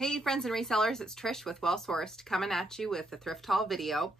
Hey friends and resellers, it's Trish with Well Sourced coming at you with a thrift haul video.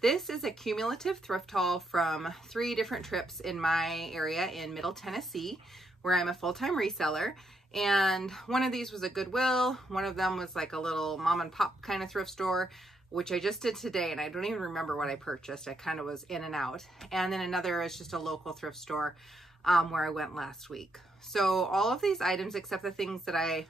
This is a cumulative thrift haul from three different trips in my area in Middle Tennessee where I'm a full-time reseller and one of these was a Goodwill, one of them was like a little mom and pop kind of thrift store which I just did today and I don't even remember what I purchased. I kind of was in and out. And then another is just a local thrift store um, where I went last week. So all of these items except the things that I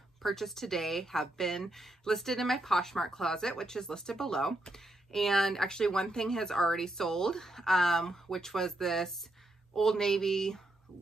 purchased today have been listed in my Poshmark closet, which is listed below. And actually one thing has already sold, um, which was this Old Navy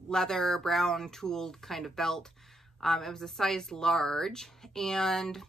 leather brown tooled kind of belt. Um, it was a size large. And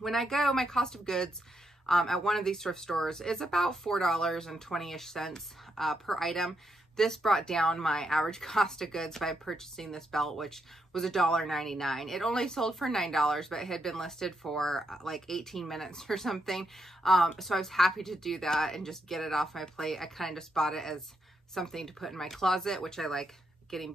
when I go, my cost of goods um, at one of these thrift stores is about $4.20-ish cents uh, per item. This brought down my average cost of goods by purchasing this belt, which was $1.99. It only sold for $9, but it had been listed for uh, like 18 minutes or something. Um, so I was happy to do that and just get it off my plate. I kind of just bought it as something to put in my closet, which I like getting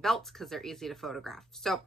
belts because they're easy to photograph. So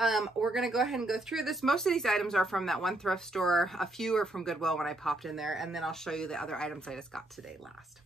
um, we're going to go ahead and go through this. Most of these items are from that one thrift store. A few are from Goodwill when I popped in there. And then I'll show you the other items I just got today last.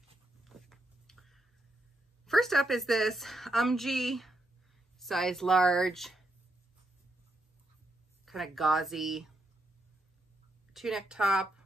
First up is this UMG size large, kind of gauzy tunic top.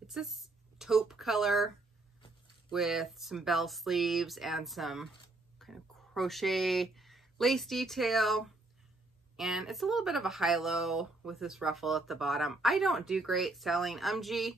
It's this taupe color with some bell sleeves and some kind of crochet lace detail. And it's a little bit of a high-low with this ruffle at the bottom. I don't do great selling UMG.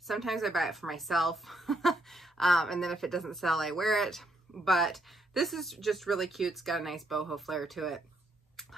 Sometimes I buy it for myself. um, and then if it doesn't sell, I wear it but this is just really cute. It's got a nice boho flare to it.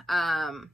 Um,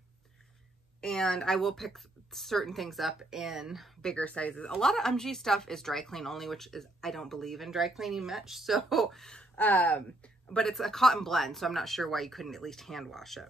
and I will pick certain things up in bigger sizes. A lot of UMG stuff is dry clean only, which is, I don't believe in dry cleaning much. So, um, but it's a cotton blend, so I'm not sure why you couldn't at least hand wash it.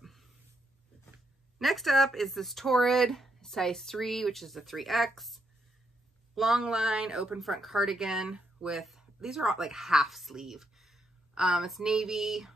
Next up is this Torrid size 3, which is a 3X. Long line, open front cardigan with, these are all like half sleeve. Um, it's navy,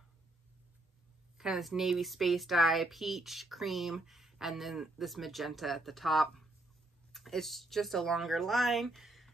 kind of this navy space dye, peach, cream, and then this magenta at the top. It's just a longer line.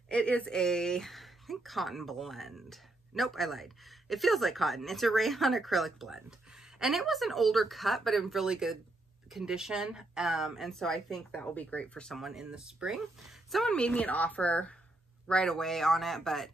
It is a, I think, cotton blend. Nope, I lied. It feels like cotton. It's a rayon acrylic blend. And it was an older cut, but in really good condition. Um, and so I think that will be great for someone in the spring. Someone made me an offer right away on it, but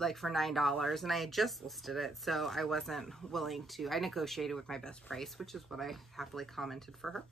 like for nine dollars and I had just listed it so I wasn't willing to I negotiated with my best price which is what I happily commented for her.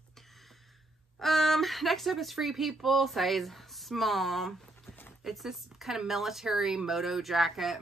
Um next up is free people size small. It's this kind of military moto jacket.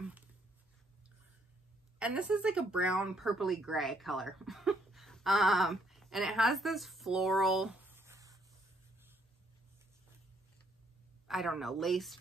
And this is like a brown purpley gray color. Um and it has this floral I don't know lace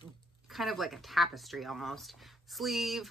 kind of like a tapestry almost sleeve.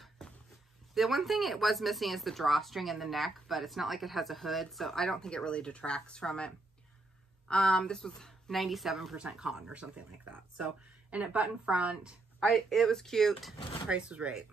The one thing it was missing is the drawstring in the neck, but it's not like it has a hood, so I don't think it really detracts from it. Um, this was 97% cotton or something like that. So, and it button front. I It was cute. Price was right.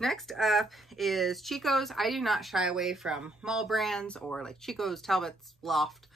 Next up is Chico's. I do not shy away from mall brands or like Chico's, Talbot's, Loft,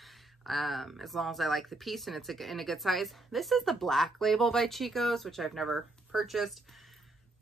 um, as long as I like the piece and it's a, in a good size. This is the black label by Chico's, which I've never purchased.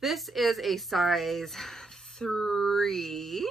This is a size three,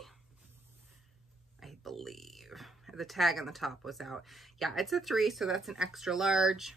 I believe. The tag on the top was out. Yeah, it's a three, so that's an extra large.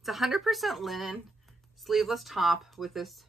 It's 100% linen, sleeveless top with this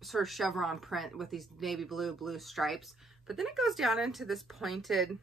sort of chevron print with these navy blue, blue stripes. But then it goes down into this pointed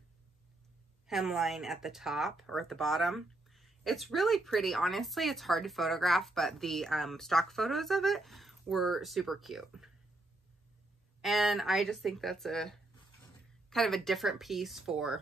hemline at the top or at the bottom. It's really pretty. Honestly, it's hard to photograph, but the um, stock photos of it were super cute. And I just think that's a kind of a different piece for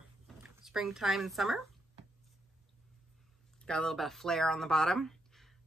springtime and summer. Got a little bit of flare on the bottom.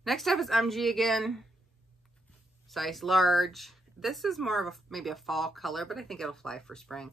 Next up is MG again. Size large. This is more of a maybe a fall color, but I think it'll fly for spring.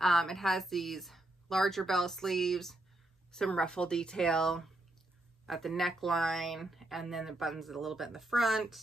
Um, it has these larger bell sleeves, some ruffle detail, at the neckline and then it buttons a little bit in the front.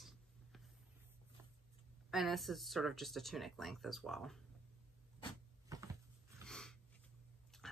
And this is sort of just a tunic length as well.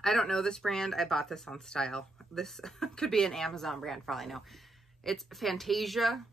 I don't know this brand. I bought this on Style. This could be an Amazon brand I know. It's Fantasia,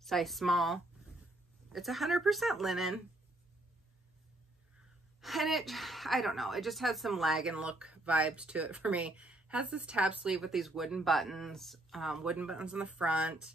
size small. It's 100% linen. And it, I don't know, it just has some Lagenlook vibes to it for me. Has this tab sleeve with these wooden buttons, um, wooden buttons in the front,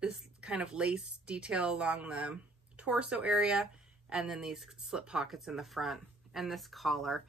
this kind of lace detail along the torso area, and then these slip pockets in the front, and this collar.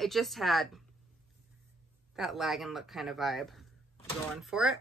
It just had that Lagenlook kind of vibe going for it.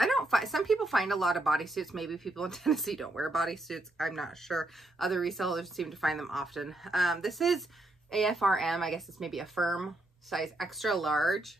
I don't find, some people find a lot of bodysuits. Maybe people in Tennessee don't wear bodysuits. I'm not sure. Other resellers seem to find them often. Um, this is AFRM. I guess it's maybe a firm size extra large.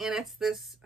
And it's this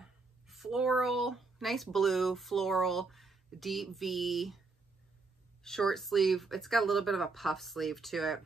floral, nice blue, floral, deep V, short sleeve. It's got a little bit of a puff sleeve to it.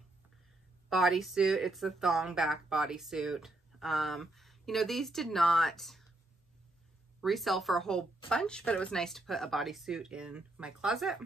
Bodysuit. It's a thong back bodysuit. Um, you know, these did not resell for a whole bunch, but it was nice to put a bodysuit in my closet.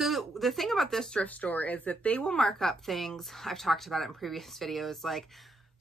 So the thing about this thrift store is that they will mark up things, I've talked about it in previous videos, like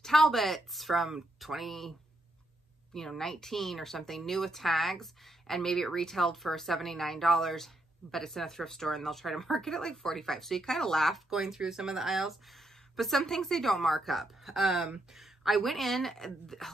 Talbots from 20, you know, 19 or something, new with tags, and maybe it retailed for $79, but it's in a thrift store and they'll try to market it like 45. So you kind of laugh going through some of the aisles, but some things they don't mark up. Um, I went in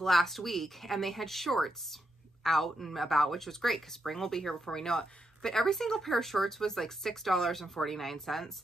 last week and they had shorts out and about, which was great because spring will be here before we know it. But every single pair of shorts was like $6.49.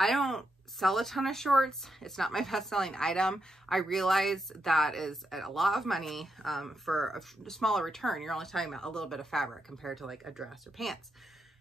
I don't sell a ton of shorts. It's not my best selling item. I realize that is a lot of money um, for a smaller return. You're only talking about a little bit of fabric compared to like a dress or pants.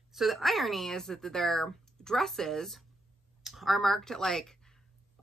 So the irony is that their dresses are marked at like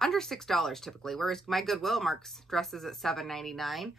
under $6 typically, whereas my Goodwill marks dresses at $7.99.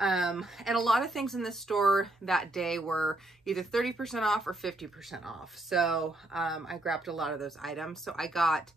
Um, and a lot of things in this store that day were either 30% off or 50% off. So um, I grabbed a lot of those items. So I got,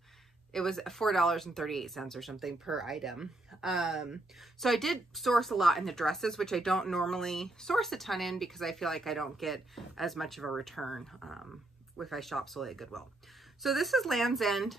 it was $4.38 or something per item. Um, so I did source a lot in the dresses, which I don't normally source a ton in because I feel like I don't get as much of a return um, if I shop solely at Goodwill. So this is Lands' End.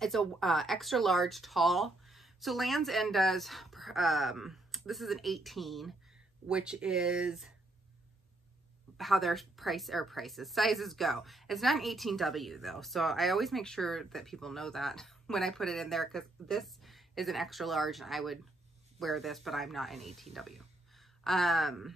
It's a uh, extra large tall. So Lands' End does, um, this is an 18, which is how their price or prices, sizes go. It's not an 18W though. So I always make sure that people know that when I put it in there because this is an extra large and I would wear this, but I'm not an 18W. Um,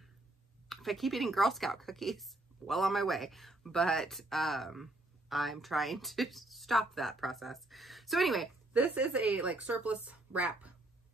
if I keep eating Girl Scout cookies, well on my way. But um, I'm trying to stop that process. So anyway, this is a like surplus wrap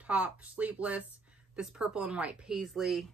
top, sleeveless, this purple and white paisley.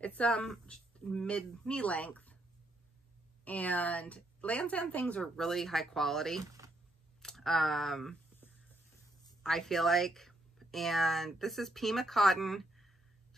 It's um mid knee length and Lands' End things are really high quality. Um, I feel like, and this is Pima cotton,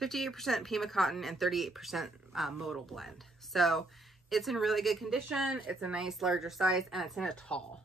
58% Pima cotton and 38% uh, modal blend. So it's in really good condition. It's a nice larger size and it's in a tall,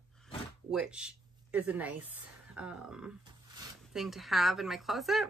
which is a nice um, thing to have in my closet.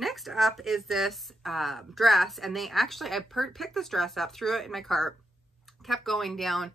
Next up is this um, dress and they actually, I picked this dress up, threw it in my cart, kept going down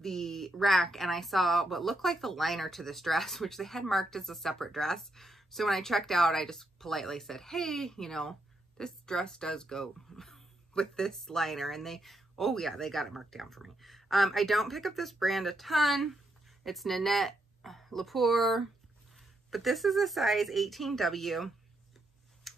the rack and I saw what looked like the liner to this dress, which they had marked as a separate dress. So when I checked out, I just politely said, hey, you know, this dress does go with this liner. And they Oh yeah, they got it marked down for me. Um, I don't pick up this brand a ton. It's Nanette Lepore, but this is a size 18W.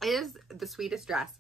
Is the sweetest dress.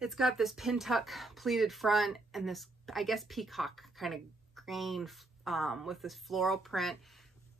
It's got this pin tuck pleated front and this, I guess, peacock kind of grain um, with this floral print.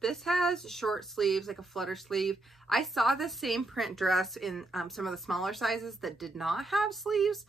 This has short sleeves, like a flutter sleeve. I saw the same print dress in um, some of the smaller sizes that did not have sleeves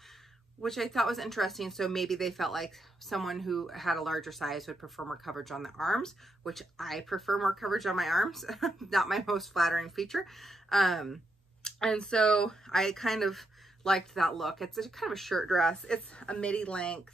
which I thought was interesting. So maybe they felt like someone who had a larger size would prefer more coverage on the arms, which I prefer more coverage on my arms. Not my most flattering feature. Um, and so I kind of liked that look. It's a kind of a shirt dress. It's a midi length.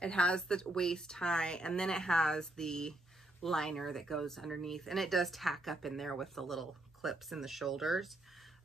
It has the waist tie and then it has the liner that goes underneath and it does tack up in there with the little clips in the shoulders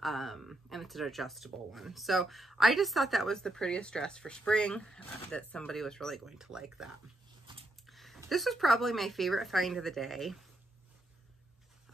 um, and it's an adjustable one. So I just thought that was the prettiest dress for spring, uh, that somebody was really going to like that. This was probably my favorite find of the day.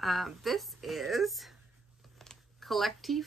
Um, this is Collectif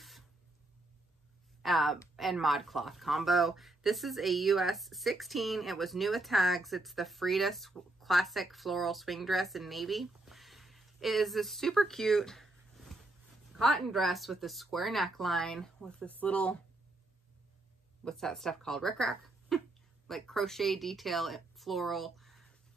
uh, and ModCloth combo. This is a US 16. It was new with tags. It's the Frida Classic Floral Swing Dress in navy. It is a super cute cotton dress with a square neckline with this little, what's that stuff called? Rickrack? like crochet detail, floral.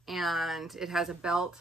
And it has a belt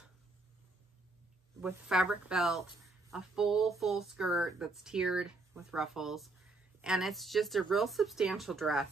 with fabric belt, a full, full skirt that's tiered with ruffles. And it's just a real substantial dress.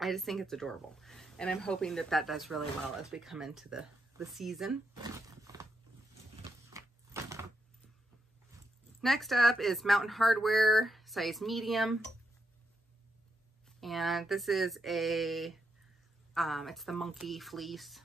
I just think it's adorable. And I'm hoping that that does really well as we come into the, the season. Next up is Mountain Hardwear, size medium. And this is a, um, it's the monkey fleece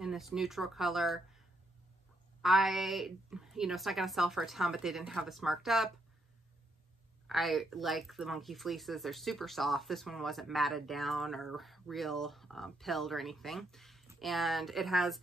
in this neutral color. I, you know, it's not going to sell for a ton, but they didn't have this marked up. I like the monkey fleeces. They're super soft. This one wasn't matted down or real um, pilled or anything. And it has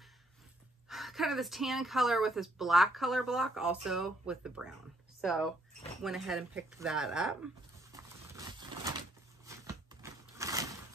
kind of this tan color with this black color block also with the brown. So went ahead and picked that up.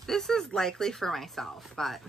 This is likely for myself, but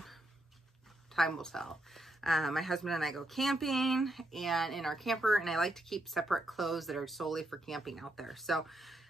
time will tell. Um, my husband and I go camping and in our camper and I like to keep separate clothes that are solely for camping out there. So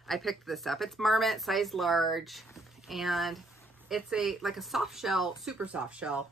I picked this up. It's Marmot size large and it's a like a soft shell, super soft shell,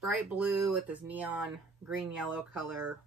bright blue with this neon green yellow color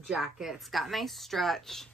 jacket. It's got nice stretch.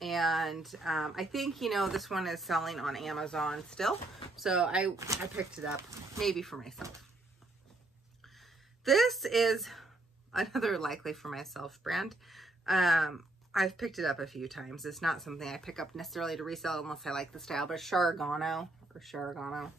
And um, I think, you know, this one is selling on Amazon still. So I, I picked it up maybe for myself. This is another likely for myself brand. Um, I've picked it up a few times. It's not something I pick up necessarily to resell unless I like the style, but Sharagano or Sharagano.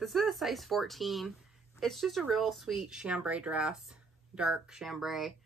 This is a size 14. It's just a real sweet chambray dress, dark chambray,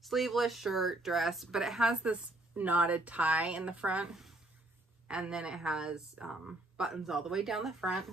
sleeveless shirt dress, but it has this knotted tie in the front and then it has um, buttons all the way down the front.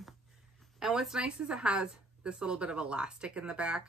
And what's nice is it has this little bit of elastic in the back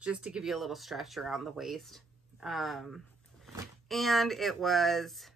just to give you a little stretch around the waist. Um, and it was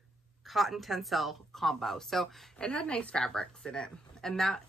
cotton tencel combo. So it had nice fabrics in it. And that,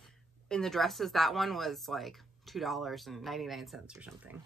in the dresses, that one was like $2.99 or something.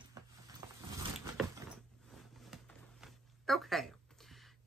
Okay.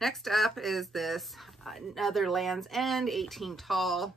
Next up is this another Lands' End 18 tall.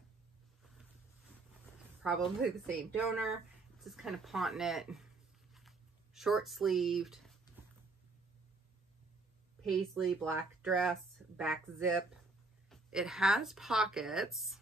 Probably the same donor. Just kind of ponte knit short sleeved, paisley black dress, back zip. It has pockets.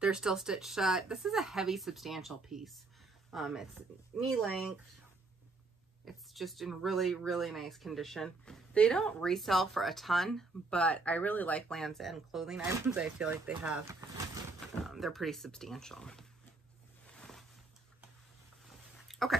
They're still stitched shut. This is a heavy, substantial piece. Um, it's knee length. It's just in really, really nice condition. They don't resell for a ton, but I really like Lands' End clothing items. I feel like they have, um, they're pretty substantial. Okay,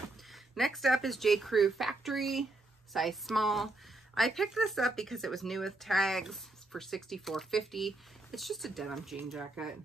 Next up is J. Crew Factory, size small. I picked this up because it was new with tags for $64.50. It's just a denim jean jacket.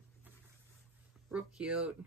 Real cute,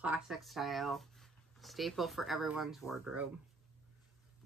classic style, staple for everyone's wardrobe.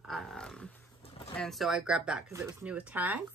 Um, and so I grabbed that because it was new with tags.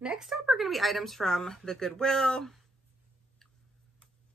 Next up are going to be items from the Goodwill.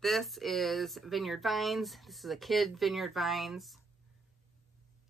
This is Vineyard Vines. This is a kid Vineyard Vines.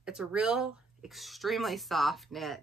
It's a real extremely soft knit.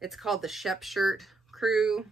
It's called the Shep Shirt Crew.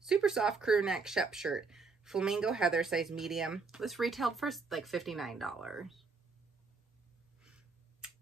Super soft crew neck Shep Shirt. Flamingo Heather size medium. This retailed for like $59.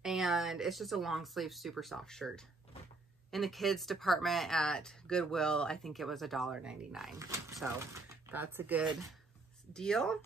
And it's just a long sleeve super soft shirt. In the kids department at Goodwill, I think it was $1.99. So that's a good deal.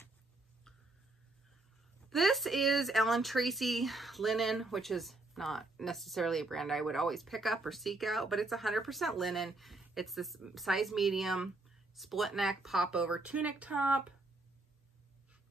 This is Ellen Tracy linen, which is not necessarily a brand I would always pick up or seek out, but it's 100% linen. It's this size medium, split neck, pop over tunic top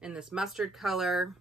in this mustard color.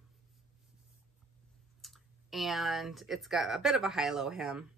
And it's got a bit of a high-low hem,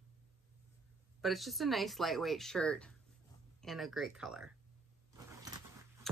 but it's just a nice lightweight shirt in a great color.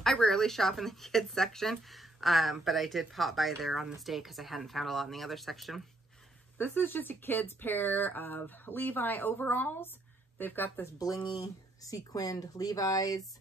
I rarely shop in the kids section, um, but I did pop by there on this day because I hadn't found a lot in the other section. This is just a kid's pair of Levi overalls. They've got this blingy sequined Levi's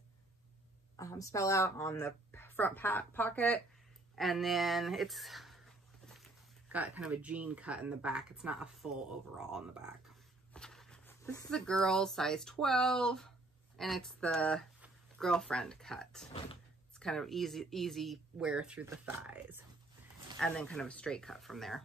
um, spell out on the front pocket. And then it's got kind of a jean cut in the back. It's not a full overall in the back. This is a girl size 12 and it's the girlfriend cut. Kind of easy, easy wear through the thighs and then kind of a straight cut from there.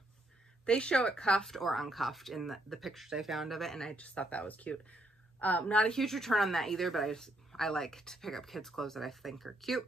They show it cuffed or uncuffed in the, the pictures I found of it and I just thought that was cute. Um, not a huge return on that either, but I just, I like to pick up kids clothes that I think are cute.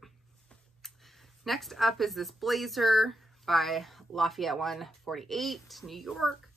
Next up is this blazer by Lafayette 148, New York.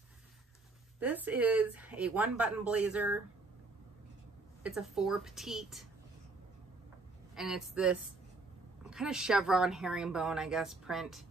This is a one button blazer. It's a four petite. And it's this kind of chevron herringbone, I guess, print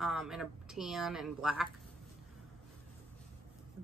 um, in a tan and black.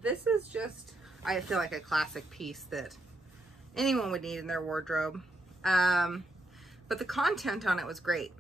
This is just, I feel like a classic piece that anyone would need in their wardrobe. Um, but the content on it was great.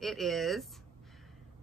It is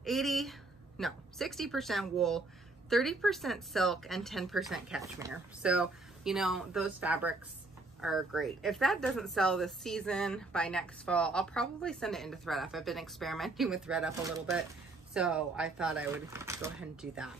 80, no, 60% wool, 30% silk, and 10% cashmere. So, you know, those fabrics are great. If that doesn't sell this season by next fall, I'll probably send it into ThredUp. I've been experimenting with ThredUp a little bit, so I thought I would go ahead and do that.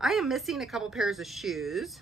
I am missing a couple pairs of shoes.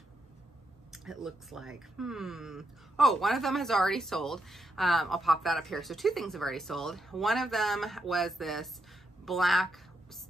It looks like, hmm, Oh, one of them has already sold. Um, I'll pop that up here. So two things have already sold. One of them was this black,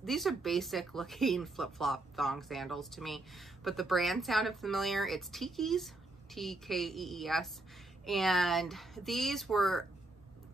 these are basic looking flip-flop thong sandals to me, but the brand sounded familiar. It's Tikees, T-K-E-E-S. And these were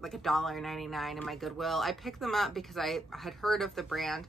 like a dollar ninety-nine in my Goodwill. I picked them up because I had heard of the brand.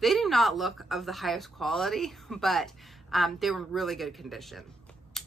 They did not look of the highest quality, but um, they were in really good condition.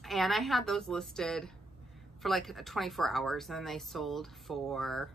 And I had those listed for like 24 hours and they sold for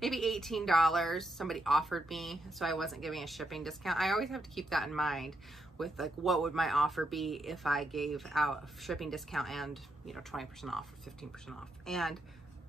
maybe $18 somebody offered me so I wasn't giving a shipping discount I always have to keep that in mind with like what would my offer be if I gave out a shipping discount and you know 20% off or 15% off? And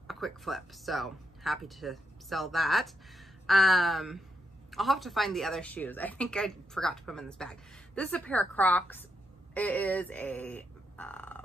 a quick flip so happy to sell that. Um I'll have to find the other shoes. I think I forgot to put them in this bag. This is a pair of Crocs. It is a uh,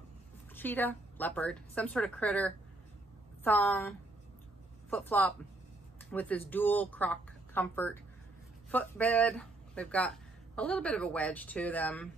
cheetah leopard, some sort of critter, thong, flip-flop with this dual croc comfort footbed. They've got a little bit of a wedge to them.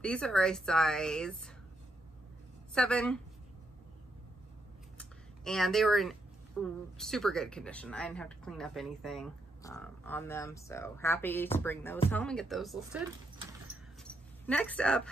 These are a size seven and they were in super good condition. I didn't have to clean up anything um, on them. So happy to bring those home and get those listed. Next up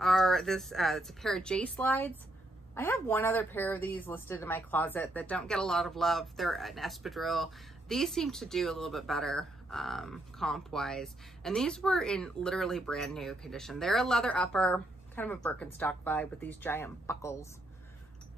are this, uh, it's a pair of J slides. I have one other pair of these listed in my closet that don't get a lot of love. They're an espadrille. These seem to do a little bit better um, comp-wise. And these were in literally brand new condition. They're a leather upper, kind of a Birkenstock vibe with these giant buckles.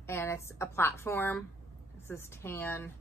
And it's a platform. This is tan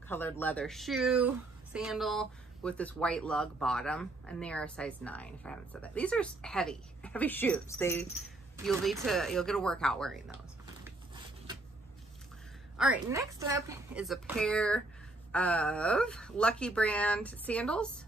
colored leather shoe, sandal with this white lug bottom. And they are a size nine, if I haven't said that. These are heavy, heavy shoes. They You'll need to, you'll get a workout wearing those. All right, next up is a pair of Lucky Brand sandals.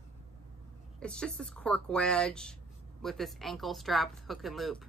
It's just this cork wedge with this ankle strap with hook and loop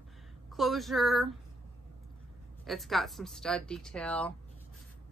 closure. It's got some stud detail.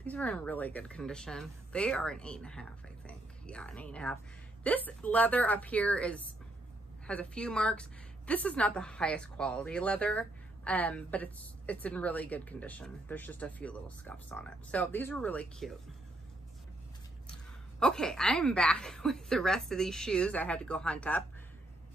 These are in really good condition. They are an eight and a half, I think. Yeah, an eight and a half. This leather up here is has a few marks. This is not the highest quality leather, um, but it's it's in really good condition. There's just a few little scuffs on it. So these are really cute. Okay, I'm back with the rest of these shoes I had to go hunt up.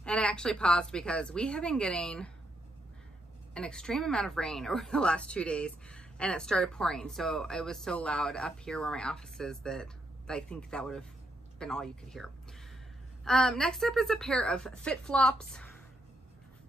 And I actually paused because we have been getting an extreme amount of rain over the last two days and it started pouring. So it was so loud up here where my office is that I think that would have been all you could hear. Um, next up is a pair of FitFlops.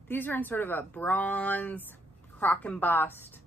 These are in sort of a bronze croc embossed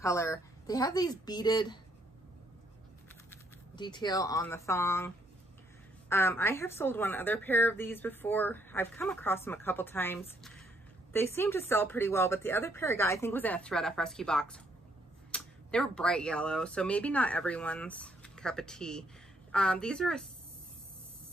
color. They have these beaded detail on the thong. Um, I have sold one other pair of these before. I've come across them a couple times. They seem to sell pretty well, but the other pair I got, I think was in a ThredUp rescue box. They were bright yellow, so maybe not everyone's cup of tea. Um, these are a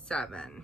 seven.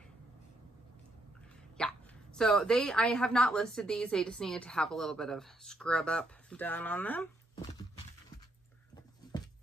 Yeah, So they, I have not listed these. They just needed to have a little bit of scrub up done on them.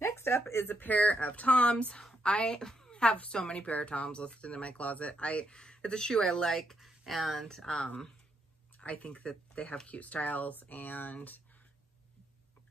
Next up is a pair of Toms. I have so many pair of Toms listed in my closet. I It's a shoe I like and um, I think that they have cute styles and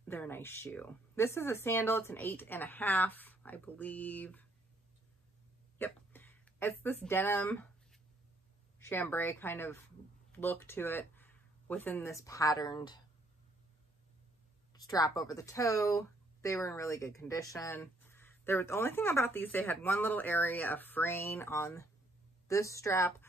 they're a nice shoe. This is a sandal. It's an eight and a half, I believe. Yep. It's this denim chambray kind of look to it within this patterned strap over the toe. They were in really good condition. There, the only thing about these, they had one little area of fraying on this strap.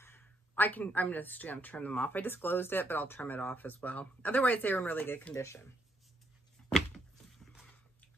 I can, I'm just going to trim them off. I disclosed it, but I'll trim it off as well. Otherwise, they were in really good condition.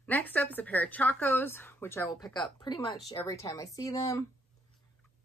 Next up is a pair of Chacos, which I will pick up pretty much every time I see them.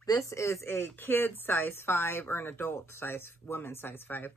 This is a kid size 5 or an adult size, woman size 5.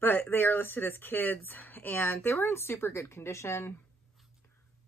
But they are listed as kids and they were in super good condition.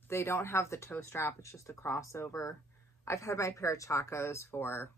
They don't have the toe strap, it's just a crossover. I've had my pair of Chacos for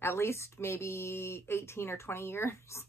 at least maybe 18 or 20 years.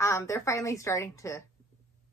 Um, they're finally starting to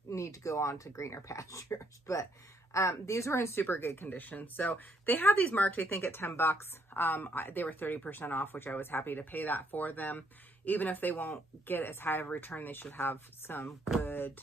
need to go on to greener pastures, but um, these were in super good condition. So they had these marked, I think, at 10 bucks. Um, I, they were 30% off, which I was happy to pay that for them. Even if they won't get as high of a return, they should have some good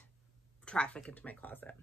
traffic into my closet.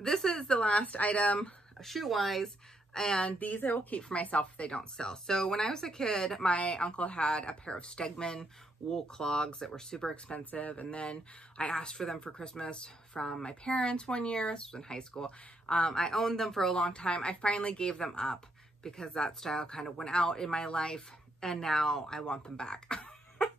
This is the last item, shoe-wise, and these I will keep for myself if they don't sell. So when I was a kid, my uncle had a pair of Stegmann wool clogs that were super expensive. And then I asked for them for Christmas from my parents one year. This was in high school. Um, I owned them for a long time. I finally gave them up because that style kind of went out in my life and now I want them back.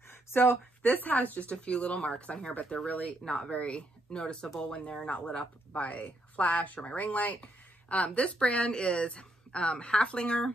so this has just a few little marks on here, but they're really not very noticeable when they're not lit up by flash or my ring light. Um, this brand is um, Haflinger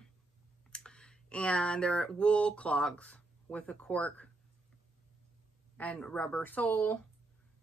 and they're wool clogs with a cork and rubber sole.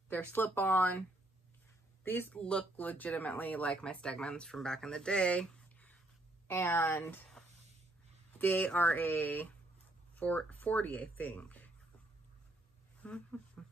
They're slip-on. These look legitimately like my Stegmanns from back in the day. And they are a 40, I think.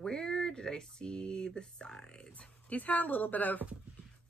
Where did I see the size? These had a little bit of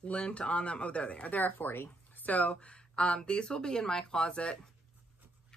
lint on them. Oh, there they are. They're a 40. So um, these will be in my closet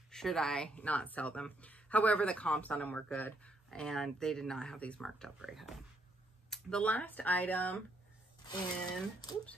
should I not sell them. However, the comps on them were good and they did not have these marked up very high. The last item in, oops,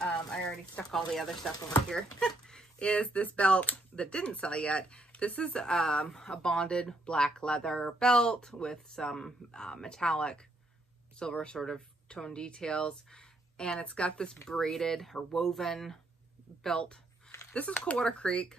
um, I already stuck all the other stuff over here, is this belt that didn't sell yet. This is um, a bonded black leather belt with some uh, metallic silver sort of tone details. And it's got this braided or woven belt. This is Coldwater Creek.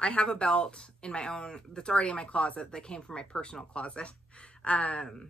I have a belt in my own, that's already in my closet, that came from my personal closet, um,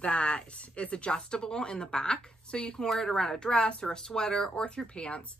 that is adjustable in the back. So you can wear it around a dress or a sweater or through pants.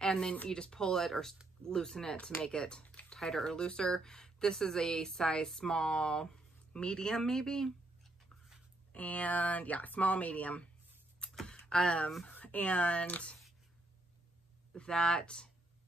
And then you just pull it or loosen it to make it tighter or looser. This is a size small, medium maybe. And yeah, small, medium. Um, and that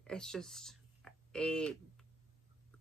it's just a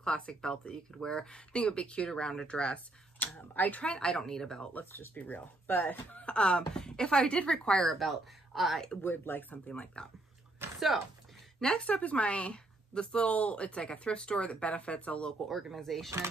classic belt that you could wear. I think it would be cute around a dress. Um, I try, I don't need a belt, let's just be real. But um, if I did require a belt, I would like something like that. So next up is my, this little, it's like a thrift store that benefits a local organization.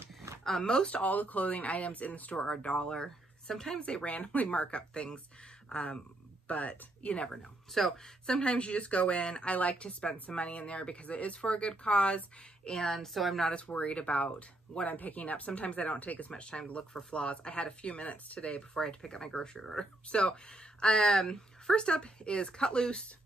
Um, most all the clothing items in the store are a dollar. Sometimes they randomly mark up things. Um, but you never know. So sometimes you just go in. I like to spend some money in there because it is for a good cause. And so I'm not as worried about what I'm picking up. Sometimes I don't take as much time to look for flaws. I had a few minutes today before I had to pick up my grocery order. So um, first up is Cut Loose.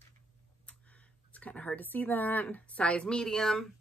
It's kind of hard to see that. Size medium.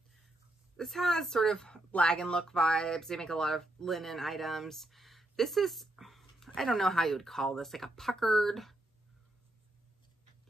This has sort of Lagenlook vibes. They make a lot of linen items. This is, I don't know how you would call this, like a puckered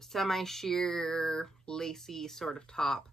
semi-sheer lacy sort of top.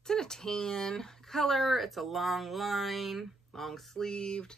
It's in a tan color. It's a long line, long sleeved.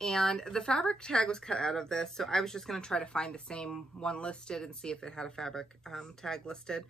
And the fabric tag was cut out of this, so I was just going to try to find the same one listed and see if it had a fabric um, tag listed.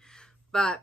But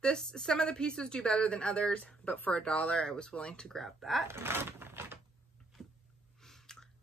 this, some of the pieces do better than others, but for a dollar, I was willing to grab that.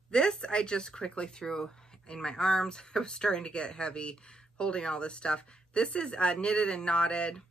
This I just quickly threw in my arms. I was starting to get heavy holding all this stuff. This is uh, knitted and knotted,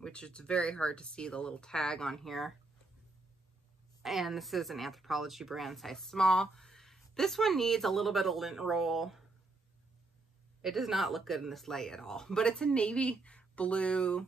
which is very hard to see the little tag on here. And this is an Anthropologie brand size small. This one needs a little bit of lint roll. It does not look good in this light at all, but it's a navy blue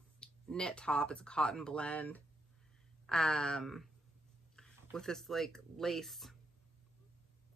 knit top. It's a cotton blend um, with this like lace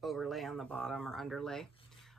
overlay on the bottom or underlay.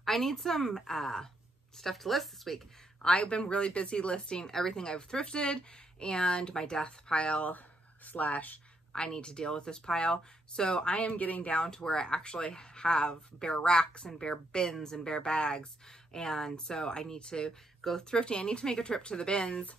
I need some uh, stuff to list this week. I've been really busy listing everything I've thrifted and my death pile slash I need to deal with this pile. So I am getting down to where I actually have bare racks and bare bins and bare bags. And so I need to go thrifting. I need to make a trip to the bins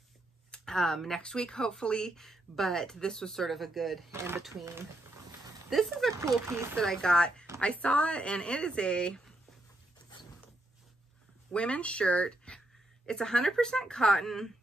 um, next week, hopefully. But this was sort of a good in between. This is a cool piece that I got. I saw it and it is a women's shirt. It's 100% cotton,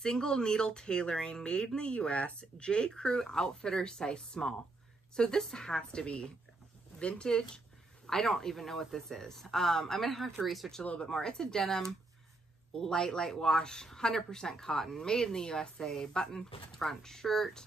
single needle tailoring, made in the U.S., J. Crew Outfitter size small. So this has to be vintage. I don't even know what this is. Um, I'm to have to research a little bit more. It's a denim, light, light wash, 100% cotton, made in the USA, button front shirt,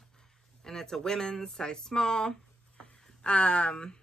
and it's a women's size small. Um,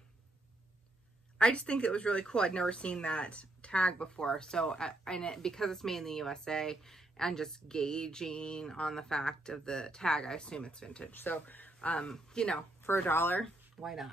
I just think it was really cool. I'd never seen that tag before. So, uh, and it, because it's made in the USA and just gauging on the fact of the tag, I assume it's vintage. So, um, you know, for a dollar, why not?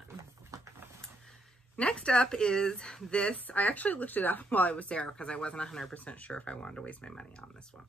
Next up is this. I actually looked it up while I was there because I wasn't 100% sure if I wanted to waste my money on this one.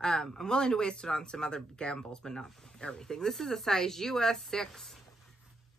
Um, I'm willing to waste it on some other gambles, but not everything. This is a size US 6,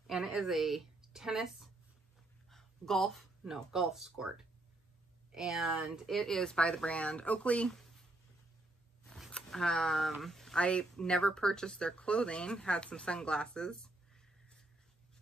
and it is a tennis golf, no, golf skirt and it is by the brand Oakley. Um, I never purchased their clothing, had some sunglasses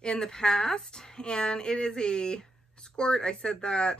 in the past, and it is a skort. I said that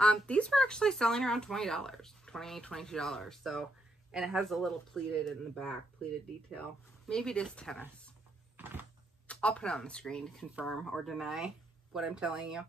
um, these were actually selling around $20, $20, $22. So, and it has a little pleated in the back, pleated detail. Maybe it is tennis. I'll put it on the screen to confirm or deny what I'm telling you.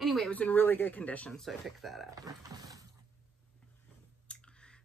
Anyway, it was in really good condition, so I picked that up.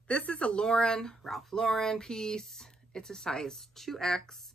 This is a Lauren, Ralph Lauren piece. It's a size 2X,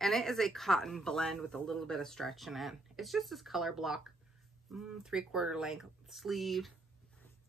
and it is a cotton blend with a little bit of stretch in it. It's just this color block, mm, three quarter length sleeve.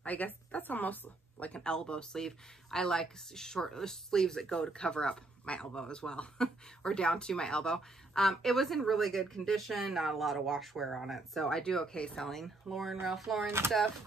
I guess that's almost like an elbow sleeve. I like short sleeves that go to cover up my elbow as well, or down to my elbow. Um, it was in really good condition, not a lot of wash wear on it, so I do okay selling Lauren Ralph Lauren stuff.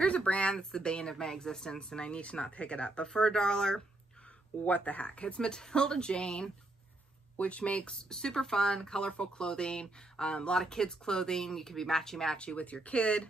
Here's a brand that's the bane of my existence, and I need to not pick it up, but for a dollar, what the heck? It's Matilda Jane, which makes super fun, colorful clothing, um, a lot of kids clothing. You can be matchy-matchy with your kid.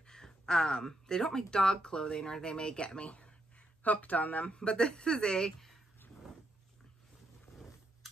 Um, they don't make dog clothing, or they may get me hooked on them, but this is a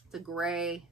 it's a gray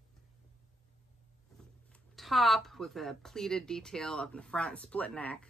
top with a pleated detail of the front, split neck,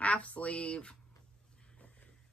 half sleeve.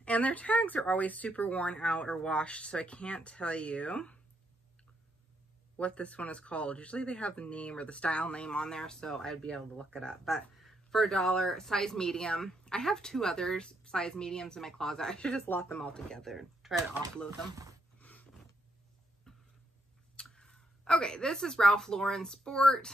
And their tags are always super worn out or washed, so I can't tell you what this one is called. Usually they have the name or the style name on there, so I'd be able to look it up. But for a dollar, size medium. I have two others, size mediums in my closet. I should just lot them all together and try to offload them. Okay, this is Ralph Lauren Sport.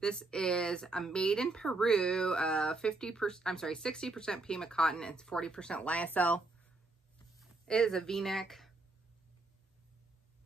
This is a made in Peru, uh, 50%, I'm sorry, 60% Pima cotton and 40% lyocell. It is a v-neck,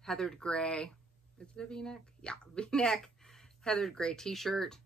heathered gray. Is it a v-neck? Yeah, v-neck, heathered gray t-shirt.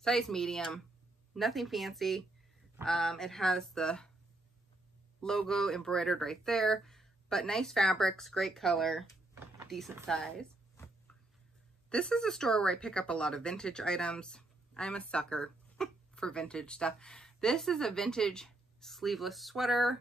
Size medium, nothing fancy. Um, it has the logo embroidered right there, but nice fabrics, great color decent size. This is a store where I pick up a lot of vintage items. I'm a sucker for vintage stuff. This is a vintage sleeveless sweater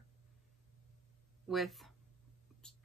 with,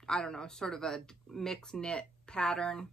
I don't know, sort of a mixed knit pattern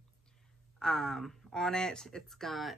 um, on it. It's got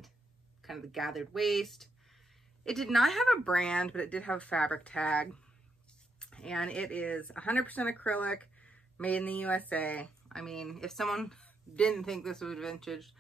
kind of the gathered waist. It did not have a brand, but it did have a fabric tag. And it is 100% acrylic, Made in the USA. I mean, if someone didn't think this was vintage,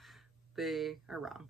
they are wrong.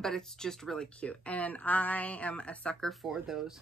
But it's just really cute. And I am a sucker for those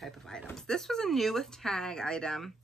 type of items. This was a new with tag item.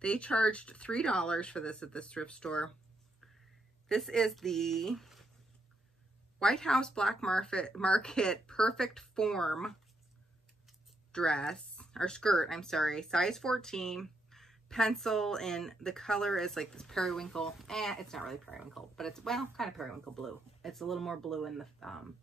They charged $3 for this at this thrift store. This is the White House Black Market, Market Perfect Form dress, or skirt, I'm sorry, size 14, pencil, and the color is like this periwinkle. Eh, it's not really periwinkle, but it's, well, kind of periwinkle blue. It's a little more blue in the um,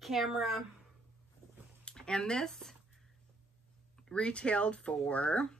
camera. And this retailed for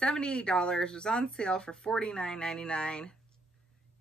$78, was on sale for $49.99,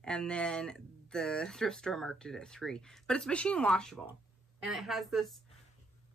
and then the thrift store marked it at 3 But it's machine washable, and it has this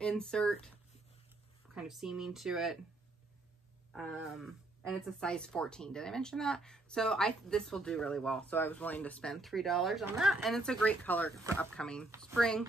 insert kind of seaming to it. Um, and it's a size 14. Did I mention that? So I this will do really well. So I was willing to spend $3 on that. And it's a great color for upcoming spring.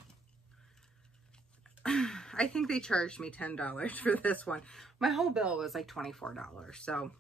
I think they charged me $10 for this one. My whole bill was like $24. So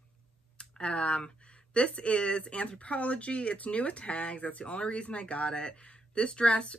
um, this is Anthropologie. It's new with tags. That's the only reason I got it. This dress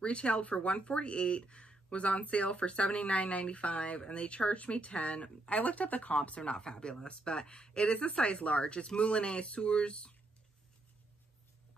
retailed for 148 was on sale for $79.95 and they charged me 10 I looked up the comps, they're not fabulous, but it is a size large. It's Moulinette Soeurs.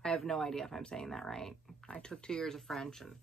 I have no idea if I'm saying that right. I took two years of French and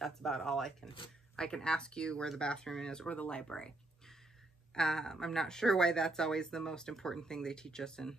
that's about all I can I can ask you where the bathroom is or the library. Um, I'm not sure why that's always the most important thing they teach us in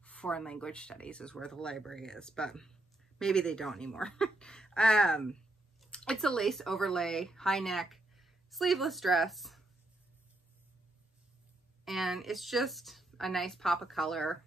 foreign language studies is where the library is, but maybe they don't anymore. um, it's a lace overlay, high neck, sleeveless dress. And it's just a nice pop of color.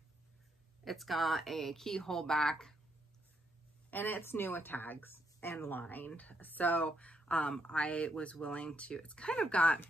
It's got a keyhole back and it's new with tags and lined. So um, I was willing to, it's kind of got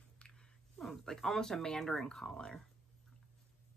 like almost a mandarin collar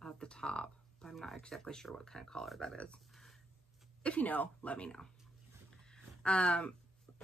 at the top. But I'm not exactly sure what kind of collar that is. If you know, let me know. Um,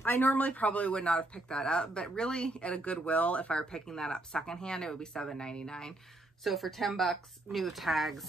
I normally probably would not have picked that up, but really at a Goodwill, if I were picking that up secondhand, it would be $7.99. So for 10 bucks, new tags,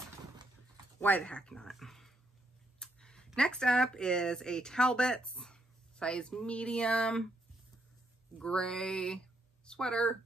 why the heck not? Next up is a Talbots size medium gray sweater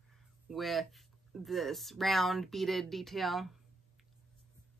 with this round beaded detail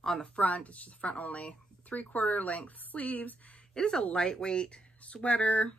on the front. It's just front only. Three quarter length sleeves. It is a lightweight sweater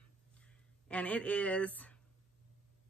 and it is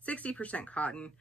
60% cotton,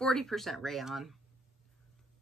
40% rayon.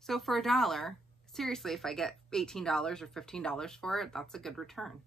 So for a dollar, seriously, if I get $18 or $15 for it, that's a good return.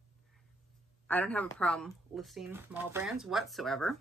I don't have a problem listing small brands whatsoever.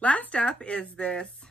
Last up is this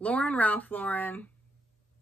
Lauren Ralph Lauren,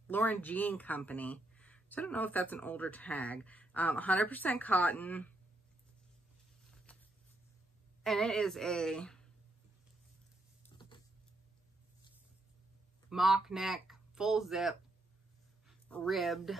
Lauren Jean Company. So I don't know if that's an older tag. 100% um, cotton. And it is a mock neck, full zip, ribbed.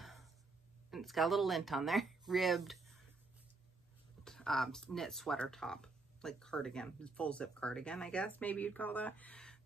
And it's got a little lint on there. Ribbed um, knit sweater top like cardigan, full zip cardigan, I guess maybe you'd call that.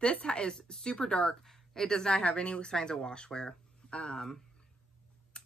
This is super dark. It does not have any signs of wash wear. Um,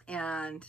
and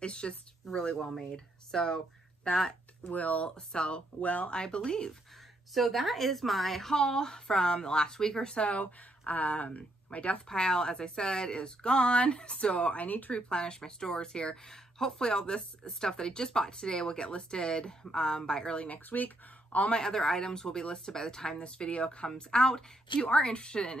it's just really well made. So that will sell well, I believe. So that is my haul from the last week or so. Um, my death pile, as I said, is gone. So I need to replenish my stores here. Hopefully all this stuff that I just bought today will get listed um, by early next week all my other items will be listed by the time this video comes out. If you are interested in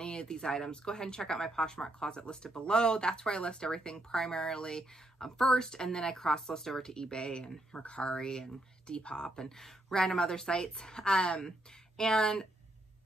any of these items, go ahead and check out my Poshmark closet listed below. That's where I list everything primarily um, first, and then I cross list over to eBay and Mercari and Depop and random other sites. Um, and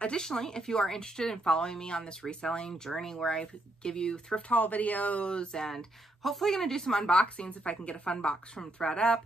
additionally, if you are interested in following me on this reselling journey where I give you thrift haul videos and hopefully going to do some unboxings if I can get a fun box from thredUP,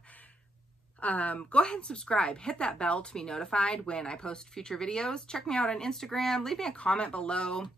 um, go ahead and subscribe. Hit that bell to be notified when I post future videos. Check me out on Instagram. Leave me a comment below.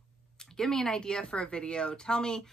Give me an idea for a video. Tell me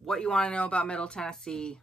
what you want to know about Middle Tennessee.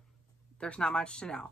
There's not much to know.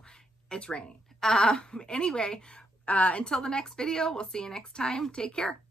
It's raining. Um, anyway, uh, until the next video, we'll see you next time. Take care.